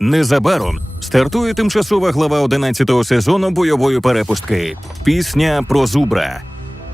Незабаром стартує тимчасова глава 11-го сезону бойової перепустки Пісня про зубра.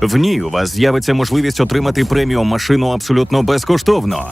В ній у вас з'явиться можливість отримати преміум машину абсолютно безкоштовно,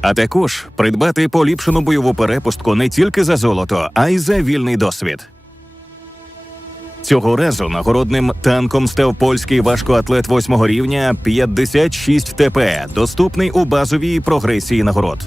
а також придбати поліпшену бойову перепустку не тільки за золото, а й за вільний досвід. Цього разу нагородним танком став польський важкоатлет восьмого рівня 56 ТП, доступний у базовій прогресії нагород.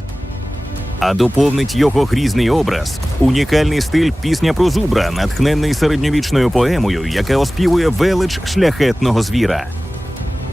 А доповнить його грізний образ, унікальний стиль пісня про зубра, натхнений середньовічною поемою, яка оспівує велич шляхетного звіра.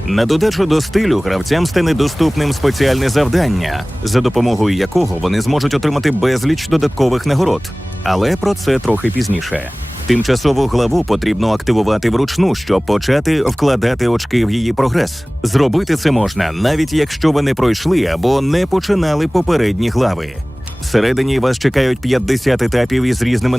На додачу до стилю гравцям стане доступним спеціальне завдання, за допомогою якого вони зможуть отримати безліч додаткових нагород. Але про це трохи пізніше. Тимчасову главу потрібно активувати вручну, щоб почати вкладати очки в її прогрес. Зробити це можна, навіть якщо ви не пройшли або не починали попередні глави. Всередині вас чекають 50 етапів із різними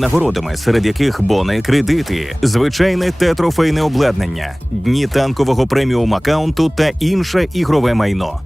нагородами, серед яких бони, кредити, звичайне та трофейне обладнання, дні танкового преміум аккаунту та інше ігрове майно.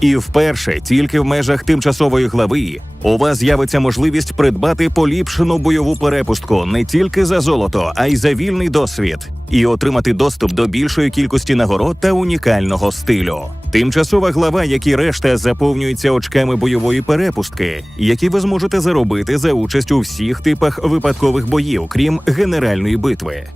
І вперше, тільки в межах тимчасової глави, у вас з'явиться можливість придбати поліпшену бойову перепустку не тільки за золото, а й за вільний досвід, і отримати доступ до більшої кількості нагород та унікального стилю. Тимчасова глава, як і решта, заповнюється очками бойової перепустки, які ви зможете заробити за участь у всіх типах випадкових боїв, крім генеральної битви.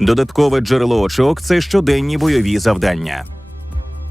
Додаткове джерело очок це щоденні бойові завдання.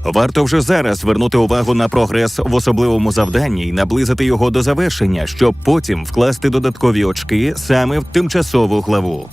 Варто вже зараз звернути увагу на прогрес в особливому завданні і наблизити його до завершення, щоб потім вкласти додаткові очки саме в тимчасову главу.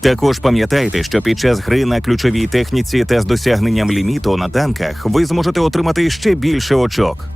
Також пам'ятайте, що під час гри на ключовій техніці та з досягненням ліміту на танках ви зможете отримати ще більше очок.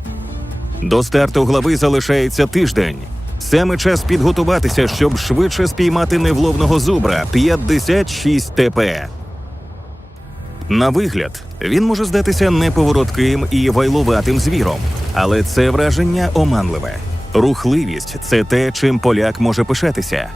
До старту глави залишається тиждень. Саме час підготуватися, щоб швидше спіймати невловного зубра 56 ТП. На вигляд, він може здатися неповоротким і вайлуватим звіром, але це враження оманливе. Рухливість це те, чим поляк може пишатися.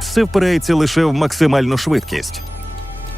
Все впирається лише в максимальну швидкість.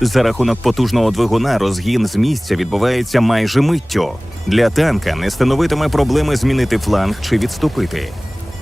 За рахунок потужного двигуна розгін з місця відбувається майже миттю. Для танка не становитиме проблеми змінити фланг чи відступити.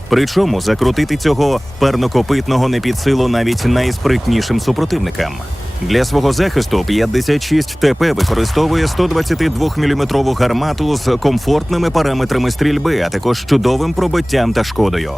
Причому закрутити цього парнокопитного не під силу навіть найспритнішим супротивникам. Для свого захисту 56 ТП використовує 122-мм гармату з комфортними параметрами стрільби, а також чудовим пробиттям та шкодою.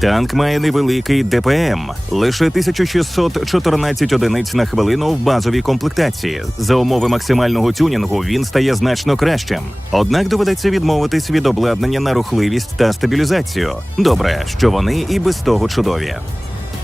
Танк має невеликий ДПМ лише 1614 одиниць на хвилину в базовій комплектації. За умови максимального тюнінгу він стає значно кращим. Однак доведеться відмовитись від обладнання на рухливість та стабілізацію. Добре, що вони і без того чудові.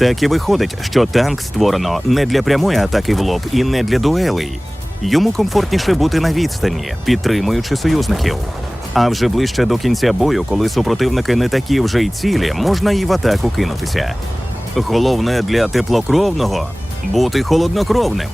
Так і виходить, що танк створено не для прямої атаки в лоб і не для дуелей. Йому комфортніше бути на відстані, підтримуючи союзників. А вже ближче до кінця бою, коли супротивники не такі вже й цілі, можна і в атаку кинутися. Головне для теплокровного бути холоднокровним.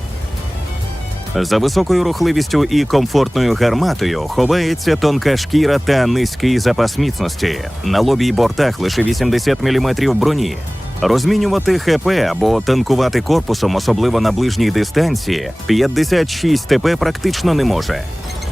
За високою рухливістю і комфортною гарматою ховається тонка шкіра та низький запас міцності. На лобі й бортах лише 80 мм броні. Розмінювати ХП або танкувати корпусом, особливо на ближній дистанції, 56 ТП практично не може.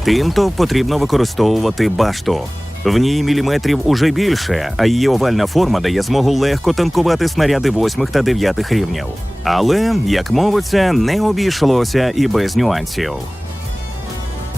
Тимто потрібно використовувати башту. В ній міліметрів уже більше, а її овальна форма дає змогу легко танкувати снаряди восьмих та дев'ятих рівнів. Але, як мовиться, не обійшлося і без нюансів.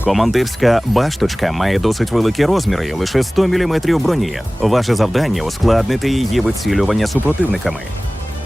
Командирська башточка має досить великі розміри, лише 100 мм броні. Ваше завдання ускладнити її вицілювання супротивниками.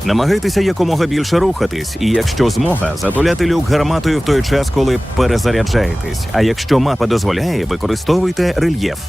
Намагайтеся якомога більше рухатись, і якщо змога, затуляти люк гарматою в той час, коли перезаряджаєтесь. А якщо мапа дозволяє, використовуйте рельєф.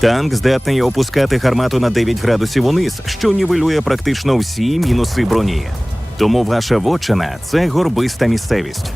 Танк здатний опускати гармату на 9 градусів униз, що нівелює практично всі мінуси броні. Тому ваша вотчина це горбиста місцевість.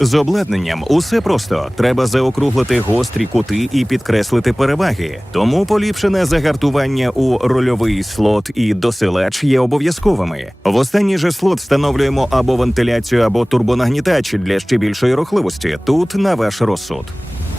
З обладнанням усе просто треба заокруглити гострі кути і підкреслити переваги. Тому поліпшене загартування у рольовий слот і досилач є обов'язковими. В останній же слот встановлюємо або вентиляцію, або турбонагнітач для ще більшої рухливості. Тут на ваш розсуд.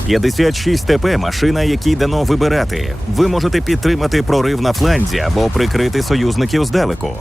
56 ТП машина, якій дано вибирати. Ви можете підтримати прорив на фланзі або прикрити союзників здалеку.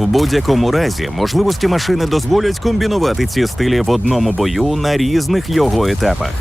В будь-якому разі можливості машини дозволять комбінувати ці стилі в одному бою на різних його етапах.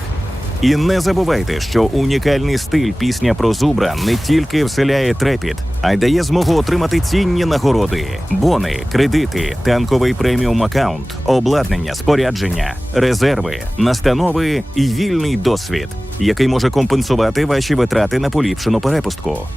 І не забувайте, що унікальний стиль пісня про зубра не тільки вселяє трепіт, а й дає змогу отримати цінні нагороди, бони, кредити, танковий преміум аккаунт, обладнання, спорядження, резерви, настанови і вільний досвід, який може компенсувати ваші витрати на поліпшену перепустку.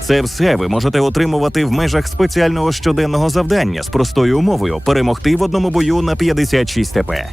Це все ви можете отримувати в межах спеціального щоденного завдання з простою умовою перемогти в одному бою на 56 ТП.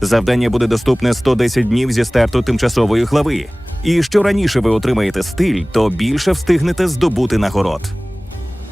Завдання буде доступне 110 днів зі старту тимчасової глави. І що раніше ви отримаєте стиль, то більше встигнете здобути нагород.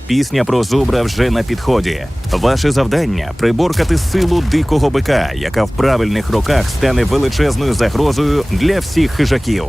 Пісня про зубра вже на підході. Ваше завдання приборкати силу дикого бика, яка в правильних руках стане величезною загрозою для всіх хижаків.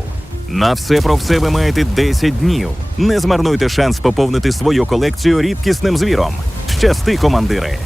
На все про все ви маєте 10 днів. Не змарнуйте шанс поповнити свою колекцію рідкісним звіром. Щасти, командири!